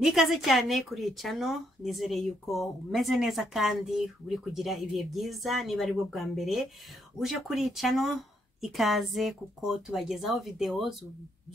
nikaze cyane kuri iyi cano nizere yuko umeze neza kandi uri kugira ibihe byiza. Niba ari bwo bwa mbere uje kuri iyi cano ikaze kuko tubagezaho videwo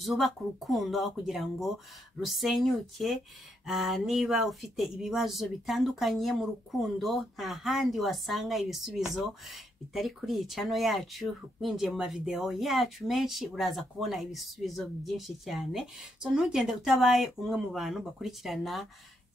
zubaka urukundo aho kugira ngo rusenyuke. Ah, niba ufite ibibazo bitandukanye mu rukundo nta handi wasanga ibisubizo bitari kuri iyi cano yacu winjiye mu mavidewo yacu menshi uraza kubona ibisubizo byinshi cyane. So ntugende utabaye umwe mu bantu bakurikirana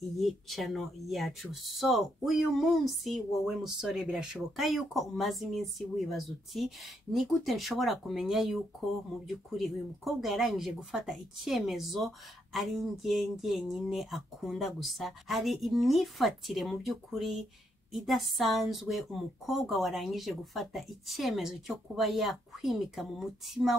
iyi cano yacu. So uyu munsi wowe musore birashoboka yuko umaze iminsi wibaza uti ni gute nshobora kumenya yuko mu by'ukuri uyu mukobwa yarangije gufata icyemezo ari njye njyenyine akunda gusa? Hari imyifatire mu by'ukuri idasanzwe umukobwa warangije gufata icyemezo cyo kuba yakwimika mu mutima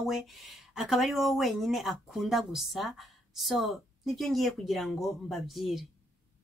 we akaba ari wowe wenyine akunda gusa. So ni byo ngiye kugira ngo mbabyire.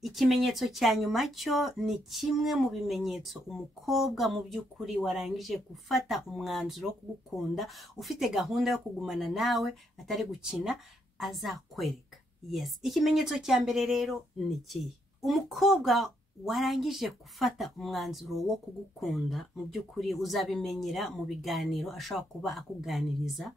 Ikimenyetso cya nyuma cyo ni kimwe mu bimenyetso umukobwa mu by'ukuri warangije gufata umwanzuro wo kugukunda ufite gahunda yo kugumana nawe atari gukina azakwereka. Yes. Ikimenyetso cya mbere rero ni ikihe umukobwa warangije gufata umwanzuro wo kugukunda. Mu by'ukuri uzabimenyera mu biganiro ashobora kuba akuganiriza.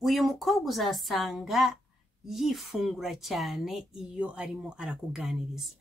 Uyu mukobwa uzasanga yifungura cyane iyo arimo arakuganiriza.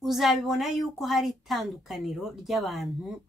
Uzabibona yuko hari itandukaniro ry'abantu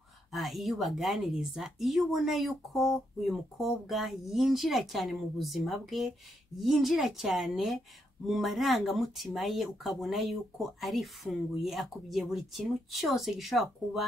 iyo ubaganiriza. Iyo ubona yuko uyu mukobwa yinjira cyane mu buzima bwe yinjira cyane mu marangamutima ye ukabona yuko arifunguye akubwiye buri kintu cyose gishobora kuba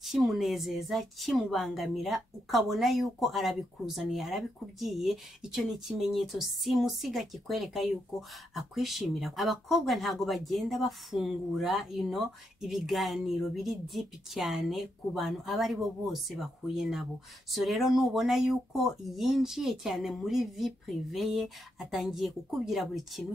kimunezeza kimubangamira ukabona yuko arabikuzaniye arabikubwiye icyo ni ikimenyetso simusiga kikwereka yuko akwishimira. Abakobwa ntabwo bagenda bafungura you know, ibiganiro biri deep cyane ku bantu abo ari bo bose bahuye nabo. So rero nubona yuko yinjiye cyane muri vi prive ye atangiye kukubwira buri kintu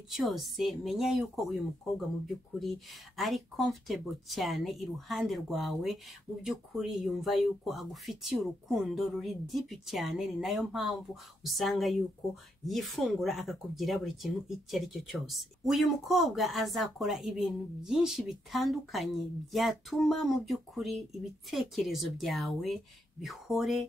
cyose menya yuko uyu mukobwa mu by'ukuri ari comfortable cyane iruhande rwawe mu by'ukuri by'ukuri yumva yuko agufitiye urukundo ruri dipi cyane ni na yo mpamvu usanga yuko yifungura akakubwira buri kintu icyo ari cyo cyose. Uyu mukobwa azakora ibintu byinshi bitandukanye byatuma mu by'ukuri ibitekerezo byawe bihore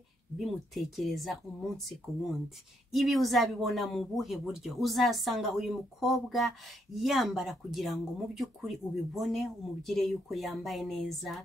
bimutekereza umunsi ku wundi. Ibi uzabibona mu buhe buryo. Uzasanga uyu mukobwa yambara kugira ngo mu by'ukuri ubibone umubwire yuko yambaye neza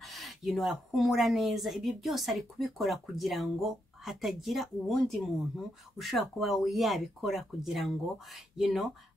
ahumura neza. Ibyo byose ari kubikora kugira ngo hatagira uwundi muntu ushobora kuba yabikora kugira ngo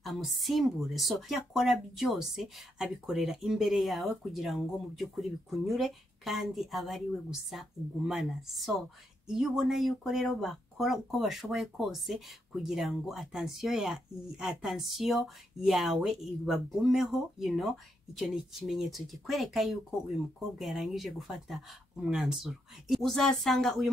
amusimbure. So ibyo akora byose abikorera imbere yawe kugira ngo mu by'ukuri bikunyure kandi aba ari we gusa ugumana. So iyo ubona yuko rero bakora uko bashoboye kose kugira ngo atansiyo ya atansiyo yawe bagumeho you know, icyo ni ikimenyetso kikwereka yuko uyu mukobwa yarangije gufata umwanzuro. Uzasanga uyu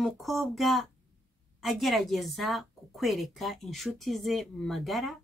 mukobwa agerageza kukwereka inshuti ze magara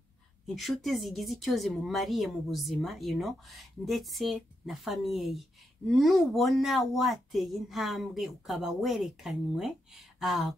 inshuti zigize icyo zimumariye mu buzima you know, ndetse na famiye ye nubona wateye intambwe ukaba werekanywe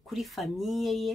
kuri famiye ye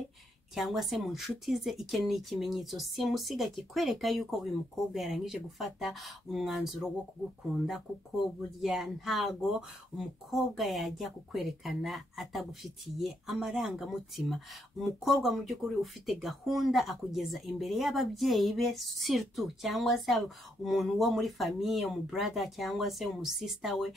cyangwa se mu nshuti ze icyo ni ikimenyetso. Simusiga kikwereka yuko uyu mukobwa yarangije gufata umwanzuro wo kugukunda kuko burya ntago umukobwa yajya kukwerekana atagufitiye amarangamutima. Umukobwa mu by'ukuri ufite gahunda akugeza imbere y'ababyeyi be siritu cyangwa se umuntu wo muri famiye umubrada cyangwa se umusisita we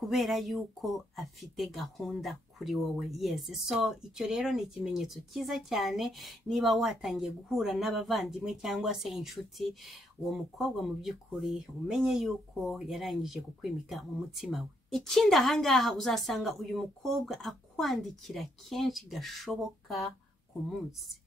kubera yuko afite gahunda kuri wowe. Yesi so icyo rero ni ikimenyetso cyiza cyane niba watangiye guhura n'abavandimwe cyangwa se inshuti uwo mukobwa mu by'ukuri umenye yuko yarangije kukwimika mu mutima we. Ikindi ahangaha uzasanga uyu mukobwa akwandikira kenshi gashoboka ku munsi.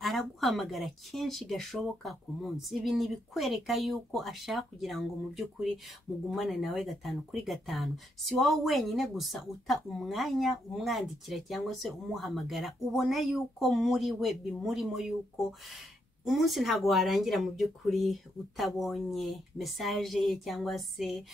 Araguhamagara kenshi gashoboka ku munsi. Ibi ni ibikwereka yuko ashaka kugira ngo mu by'ukuri mugumane nawe gatanu kuri gatanu. Si wowe wenyine gusa uta umwanya umwandikira cyangwa se umuhamagara ubona yuko muri we bimurimo yuko umunsi ntabwo warangira mu by'ukuri utabonye mesaje cyangwa se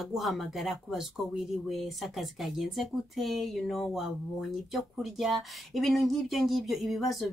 aguhamagara akubaza uko wiriwe se akazi kagenze gute you know wabonye ibyo kurya ibintu nk'ibyo ngibyo ibibazo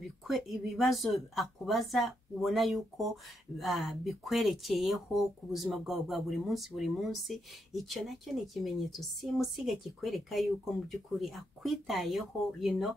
ibibazo akubaza ubona yuko bikwerekeyeho ku buzima bwawe bwa buri munsi buri munsi icyo na cyo ni ikimenyetso simusiga kikwereka yuko mu by'ukuri akwitayeho you know.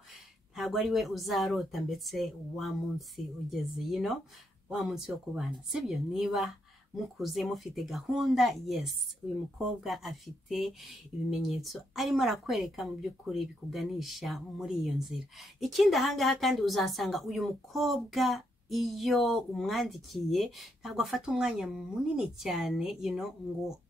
Ntabwo ari we uzarota ndetse wa munsi ugeze yino wa munsi wo kubana. Sibyo? Niba mukuze mufite gahunda yesi uyu mukobwa afite ibimenyetso arimo arakwereka mu by'ukuri bikuganisha muri iyo nzira. Ikindi ahangaha kandi uzasanga uyu mukobwa iyo umwandikiye ntabwo afata umwanya munini cyane you know, ngo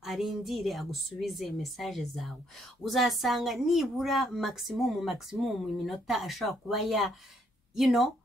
arindire agusubize mesaje zawe. Uzasanga nibura maximum maximum iminota ashobora kuba ya you know,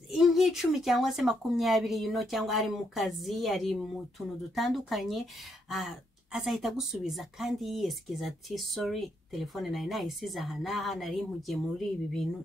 nk'icumi cyangwa se makumyabiri cyangwa ari mu kazi ari mu tuntu dutandukanye uh, azahita agusubiza kandi yiyesikiza ati sorry telefone nari nayisize aha n'aha nari mpugiye muri ibi bintu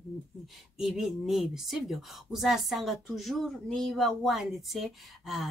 ibi n'ibi sibyo uzasanga tujuru niba wanditse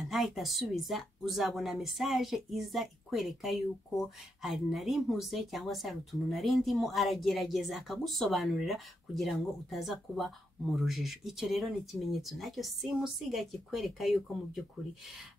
ntahita asubiza uzabona mesaje iza ikwereka yuko hari nari mpuze cyangwa se hari utuntu nari ndimo aragerageza akagusobanurira kugira ngo utaza kuba mu rujijo. Icyo rero ni ikimenyetso na cyo simusiga kikwereka yuko mu by'ukuri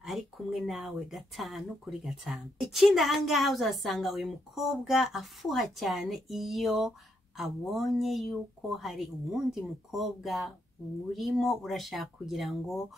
ari kumwe nawe gatanu kuri gatanu. Ikindi ahangaha uzasanga uyu mukobwa afuha cyane iyo abonye yuko hari uwundi mukobwa urimo urashaka kugira ngo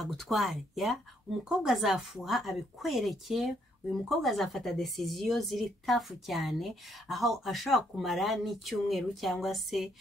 agutware ya? Umukobwa azafuha abikwereke uyu mukobwa azafata desiziyo ziri tafu cyane aho ashobora kumara n'icyumweru cyangwa se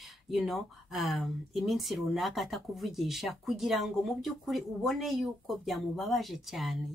um, iminsi runaka atakuvugisha kugira ngo mu by'ukuri ubone yuko byamubabaje cyane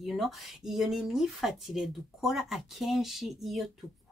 iyo ni imyifatire dukora akenshi iyo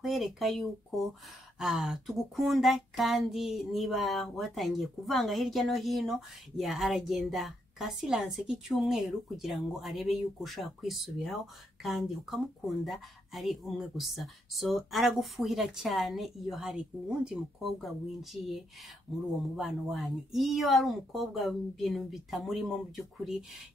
tukwereka yuko uh, tugukunda kandi niba watangiye kuvanga hirya no hino ya aragenda ka silanse k'icyumweru kugira ngo arebe yuko ushobora kwisubiraho kandi ukamukunda ari umwe gusa. So aragufuhira cyane iyo hari uwundi mukobwa winjiye muri uwo mubano wanyu. Iyo ari umukobwa ibintu bitamurimo mu by'ukuri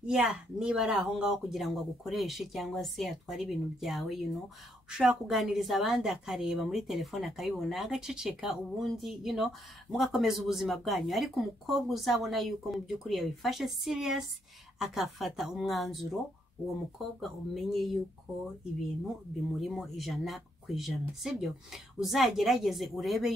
ya niba ari aho ngaho kugira ngo agukoreshe cyangwa se atware ibintu byawe you know, ushobora kuganiriza abandi akareba muri telefone akabibona agaceceka ubundi you know, mugakomeza ubuzima bwanyu. Ariko umukobwa uzabona yuko mu by'ukuri yabifashe serious akafata umwanzuro uwo mukobwa umenye yuko ibintu bimurimo ijana ku ijana sibyo? Uzagerageze urebe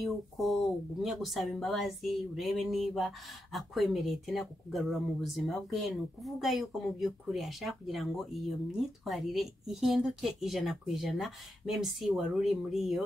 yuko ugumye gusaba imbabazi urebe niba akwemereye tena kukugarura mu buzima bwe ni ukuvuga yuko mu by'ukuri ashaka kugira ngo iyo myitwarire ihinduke ijana ku ijana. Memusi wari uri muri iyo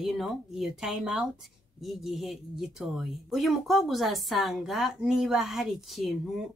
you know, iyo time out y'igihe gitoya. Uyu mukobwa uzasanga niba hari ikintu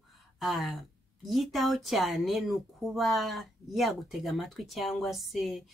yitaho cyane ni ukuba yagutega amatwi cyangwa se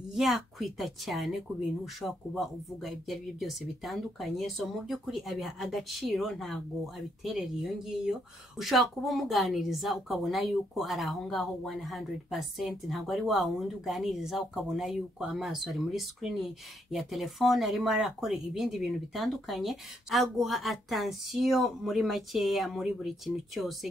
yakwita cyane ku bintu ushobora kuba uvuga ibyo ari byo byose bitandukanye. So mu by'ukuri abiha agaciro ntabwo abiterera iyo ngiyo. Ushobora kuba umuganiriza ukabona yuko ari aho ngaho 100% ntabwo ari wa wundi uganiriza ukabona yuko amaso ari muri screen ya telefone arimo arakora ibindi bintu bitandukanye. Aguha atansiyo muri makeya muri buri kintu cyose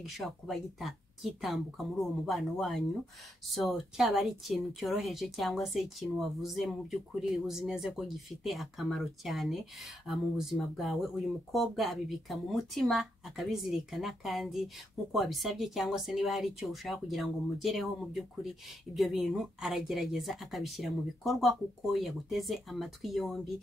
gishobora kuba gita gitambuka muri uwo mubano wanyu. So cyaba ari ikintu cyoroheje cyangwa se ikintu wavuze mu by'ukuri uzi neza ko gifite akamaro cyane uh, mu buzima bwawe. Uyu mukobwa abibika mu mutima akabizirikana kandi nk'uko wabisabye cyangwa se niba hari icyo ushaka kugira ngo mugereho mu by'ukuri ibyo bintu aragerageza akabishyira mu bikorwa kuko yaguteze amatwi yombi.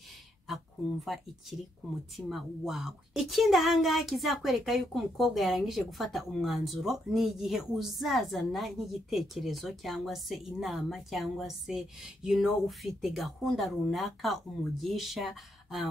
Akumva ikiri ku mutima wawe. Ikindi ahangaha kizakwereka yuko umukobwa yarangije gufata umwanzuro ni igihe uzazana nk'igitekerezo cyangwa se inama cyangwa se you know, ufite gahunda runaka umugisha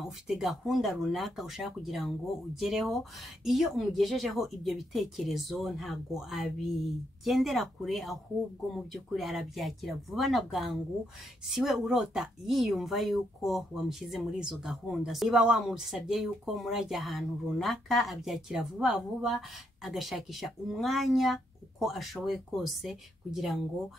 ufite gahunda runaka ushaka kugira ngo ugereho. Iyo umugejejeho ibyo bitekerezo ntabwo abigendera kure ahubwo mu by'ukuri arabyakira. Vuba na bwangu siwe urota. Yiyumva yuko wamushyize muri izo gahunda. Niba wamusabye yuko murajya ahantu runaka abyakira vuba vuba agashakisha umwanya uko ashoboye kose kugira ngo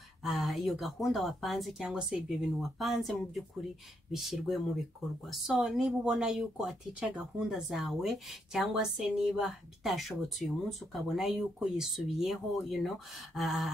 iyo gahunda wapanze cyangwa se ibyo bintu wapanze mu by'ukuri bishyirwe mu bikorwa. So niba ubona yuko atica gahunda zawe cyangwa se niba bitashobotse uyu munsi ukabona yuko yisubiyeho you know,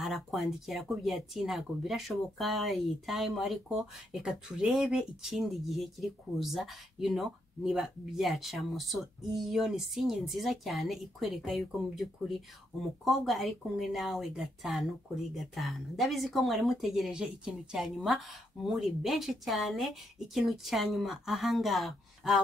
arakwandikira akubwira ati ntabwo birashoboka iyi time ariko reka turebe ikindi gihe kiri kuza you know, niba byacamo so iyo ni sinye nziza cyane ikwereka yuko mu by'ukuri umukobwa ari kumwe nawe gatanu kuri gatanu. Ndabizi ko mwari mutegereje ikintu cya nyuma muri benshi cyane. Ikintu cya nyuma ahangaha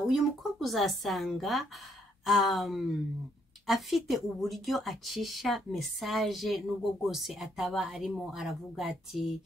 uyu mukobwa uzasanga afite uburyo acisha mesaje n'ubwo bwose ataba arimo aravuga ati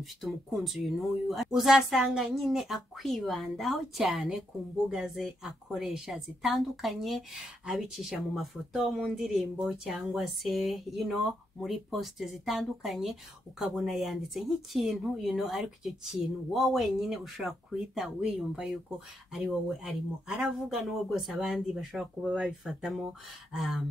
mfite umukunzi uyu n'uyu. Uzasanga nyine akwibandaho cyane ku mbuga ze akoresha zitandukanye abicisha mu mafoto mu ndirimbo cyangwa se you know, muri posite zitandukanye ukabona yanditse nk'ikintu you know, ariko icyo kintu wowe wenyine ushobora guhita wiyumva yuko ari wowe arimo aravuga n'ubwo bwose abandi bashobora kuba babifatamo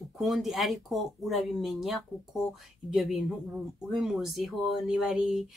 ukundi ariko urabimenya kuko ibyo bintu ubimuziho niba ari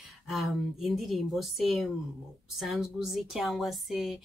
indirimbo se usanzwe uzi cyangwa se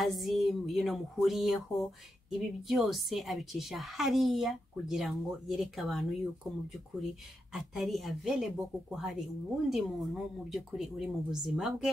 azi muhuriyeho ibi byose abicisha hariya kugira ngo yereke abantu yuko mu by'ukuri atari available kuko hari uwundi muntu mu by'ukuri uri mu buzima bwe.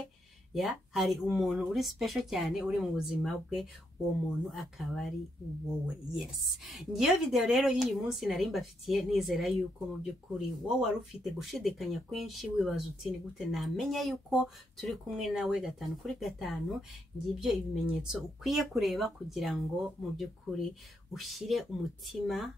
Ya hari umuntu uri special cyane uri mu buzima bwe uwo muntu akaba ari wowe. Yes. Ngiyo video rero y'uyu munsi nari mbafitiye nizera yuko mu by'ukuri wowe wari ufite gushidikanya kwinshi wibaza uti ni gute namenya yuko turi kumwe nawe gatanu kuri gatanu? Ngibyo ibimenyetso ukwiye kureba kugira ngo mu by'ukuri ushyire umutima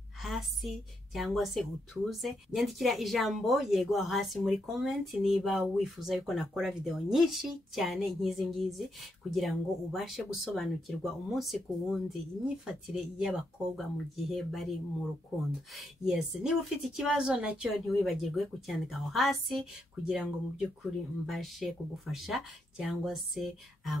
hasi cyangwa se utuze nyandikira ijambo yego aho hasi muri comment niba wifuza yuko nakora video nyinshi cyane nk'izi ngizi kugira ngo ubashe gusobanukirwa umunsi ku wundi imyifatire y'abakobwa mu gihe bari mu rukundo. Yes niba ufite ikibazo na cyo ntiwibagirwe kucyandika aho hasi kugira ngo mu by'ukuri mbashe kugufasha cyangwa se uh,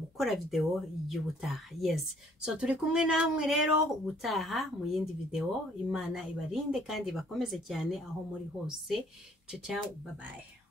gukora video y'ubutaha. Yes so turi kumwe namwe rero ubutaha mu yindi video imana ibarinde kandi bakomeze cyane aho muri hose. Ciao bye bye